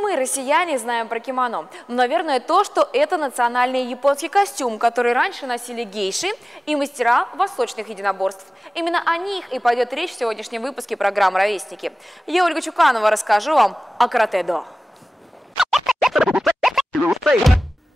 мы, россияне, знаем про кимоно? Наверное, то, что это национальный японский костюм, который раньше носили гейши и мастера восточных единоборств. Именно о них и пойдет речь в сегодняшнем выпуске программы «Ровесники». Я, Ольга Чуканова, расскажу вам о каратэ-до.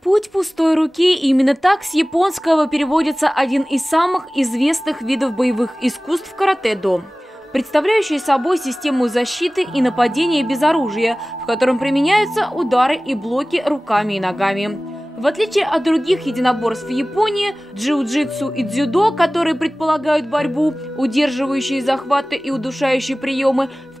Путь пустой руки, именно так с японского переводится один из самых известных видов боевых искусств каратэ-до представляющий собой систему защиты и нападения без оружия, в котором применяются удары и блоки руками и ногами. В отличие от других единоборств в Японии, джиу-джитсу и дзюдо, которые предполагают борьбу, удерживающие захваты и удушающие приемы, в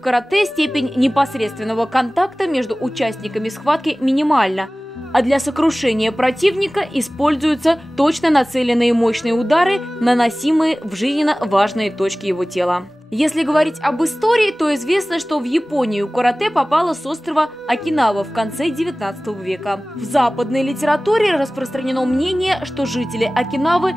карате степень непосредственного контакта между участниками схватки минимальна, а для сокрушения противника используются точно нацеленные мощные удары, наносимые в жизненно важные точки его тела. Если говорить об истории, то известно, что в Японию карате попало с острова Окинава в конце 19 века. В западной литературе распространено мнение, что жители Окинавы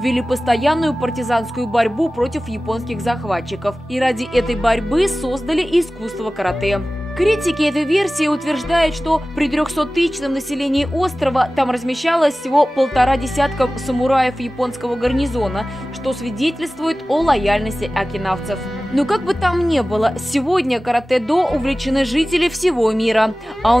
вели постоянную партизанскую борьбу против японских захватчиков и ради этой борьбы создали искусство карате. Критики этой версии утверждают, что при 300-тысячном населении острова там размещалось всего полтора десятка самураев японского гарнизона, что свидетельствует о лояльности окинавцев. Но как бы там ни было, сегодня каратэ-до увлечены жители всего мира. А у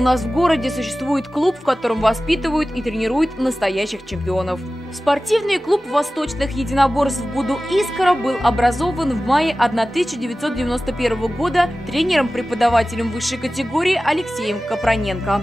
нас в городе существует клуб, в котором воспитывают и тренируют настоящих чемпионов. Спортивный клуб восточных единоборств «Буду Искра» был образован в мае 1991 года тренером-преподавателем высшей категории Алексеем Капроненко.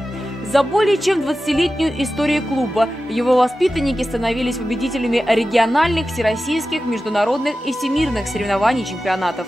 За более чем 20-летнюю историю клуба его воспитанники становились победителями региональных, всероссийских, международных и всемирных соревнований чемпионатов.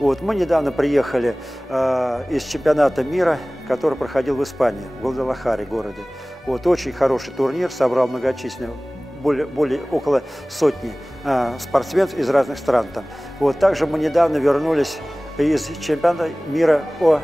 Вот, мы недавно приехали э, из чемпионата мира, который проходил в Испании, в Гвадалахаре городе. Вот, очень хороший турнир, собрал многочисленные более, более около сотни э, спортсменов из разных стран там. Вот, также мы недавно вернулись из чемпионата мира о,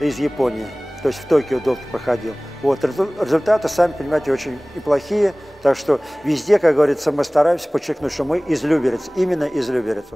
из Японии, то есть в Токио долго проходил. Вот, результаты, сами понимаете, очень неплохие, так что везде, как говорится, мы стараемся подчеркнуть, что мы из Люберец, именно из Люберец.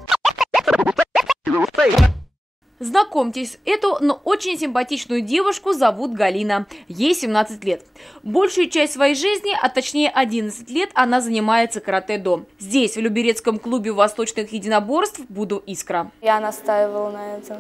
Знакомьтесь, эту, но очень симпатичную девушку зовут Галина. Ей 17 лет. Большую часть своей жизни, а точнее 11 лет, она занимается каратэ-до. Здесь, в Люберецком клубе восточных единоборств, буду искра. Я настаивала на этом.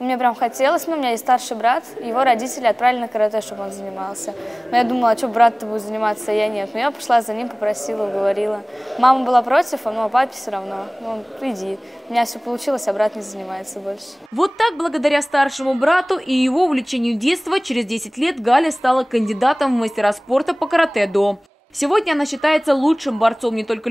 Мне прям хотелось, но у меня есть старший брат, его родители отправили на карате, чтобы он занимался. Но я думала, а что брат-то будет заниматься, а я нет. Но я пошла за ним, попросила, уговорила. Мама была против, а ну, а папе все равно. Ну, иди. У меня все получилось, а брат не занимается больше. Вот так, благодаря старшему брату и его увлечению детства, через 10 лет Галя стала кандидатом в мастера спорта по карате-до. Сегодня она считается лучшим борцом не только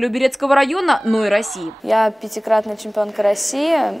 Люберецкого района, но и России. Я пятикратная чемпионка России,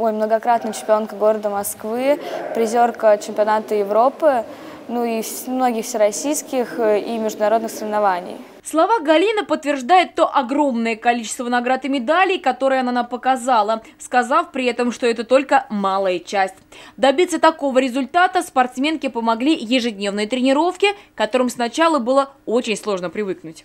ой, многократная чемпионка города Москвы, призерка чемпионата Европы, ну и многих всероссийских э, и международных соревнований. Слова Галины подтверждают то огромное количество наград и медалей, которые она нам показала, сказав при этом, что это только малая часть. Добиться такого результата спортсменке помогли ежедневные тренировки, которым сначала было очень сложно привыкнуть.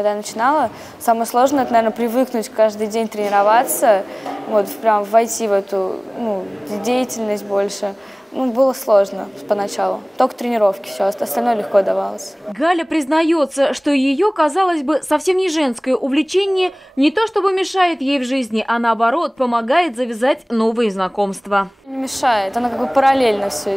Когда я начинала, самое сложное, это, наверное, привыкнуть каждый день тренироваться, вот прям войти в эту ну, деятельность больше. Ну, было сложно поначалу. Только тренировки, все, остальное легко давалось. Галя признается, что ее, казалось бы, совсем не женское увлечение не то чтобы мешает ей в жизни, а наоборот, помогает завязать новые знакомства. Не мешает, она как бы параллельно все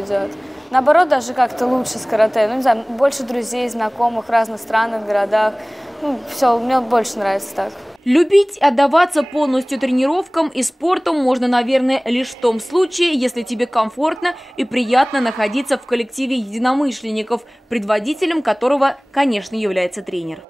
идет. Наоборот, даже как-то лучше с карате. Ну, не знаю, больше друзей, знакомых в разных странах, городах. Ну, все, мне больше нравится так. Любить и отдаваться полностью тренировкам и спорту можно, наверное, лишь в том случае, если тебе комфортно и приятно находиться в коллективе единомышленников, предводителем которого, конечно, является тренер.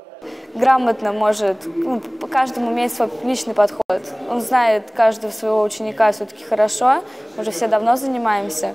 Грамотно может, ну, по каждому иметь свой личный подход. Он знает каждого своего ученика все-таки хорошо, мы уже все давно занимаемся.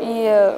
И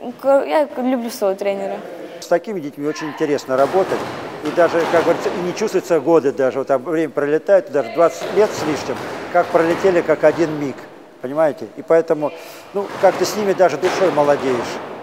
ну, я люблю своего тренера. С такими детьми очень интересно работать. И даже, как говорится, и не чувствуются годы даже. Вот там время пролетает, даже 20 лет с лишним, как пролетели, как один миг. Понимаете? И поэтому, ну, как ты с ними даже душой молодеешь.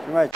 Понимаете?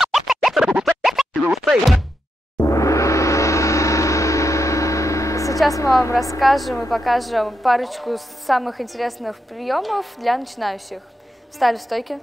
Сейчас мы вам расскажем и покажем парочку самых интересных приемов для начинающих. Встали в стойке.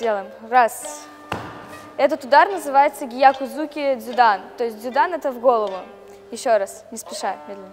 Делаем. Раз, Этот удар называется гиякузуки дзюдан, то есть дзюдан это в голову. Еще раз, не спеша, медленно.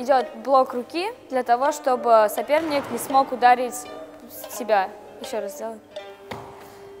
Идет блок руки для того, чтобы соперник не смог ударить себя. Еще раз сделай.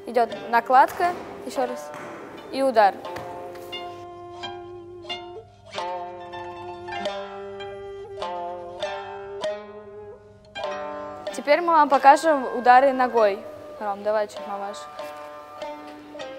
Идет накладка, еще раз, и удар. Теперь мы вам покажем удары ногой. Ром, давай чуть маваш.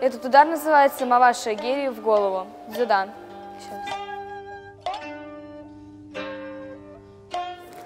Этот удар называется маваш гири в голову. Дзюдан. Сейчас.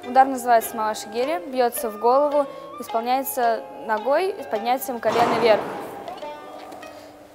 Удар называется маваш гири, бьется в голову, исполняется ногой с поднятием колена вверх.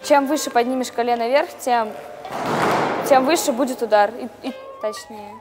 Чем выше поднимешь колено вверх, тем, тем выше будет удар. И, и точнее.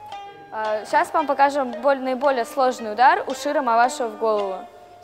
Сейчас а, вам покажем более, наиболее сложный удар Ушира Маваша в голову.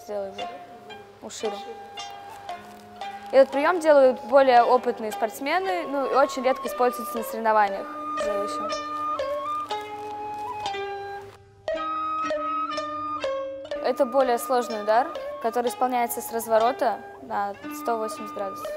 Сделай вверх. Ушира. Этот прием делают более опытные спортсмены, ну и очень редко используется на соревнованиях. Еще. Это более сложный удар, который исполняется с разворота на 180 градусов.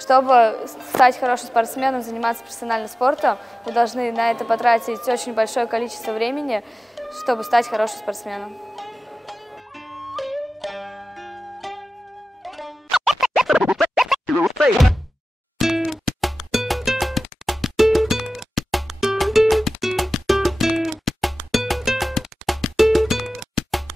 Чтобы стать хорошим спортсменом, заниматься профессиональным спортом, вы должны на это потратить очень большое количество времени, чтобы стать хорошим спортсменом.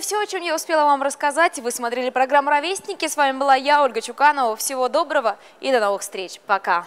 Все, о чем я успела вам рассказать. Вы смотрели программу «Ровесники». С вами была я, Ольга Чуканова. Всего доброго и до новых встреч. Пока.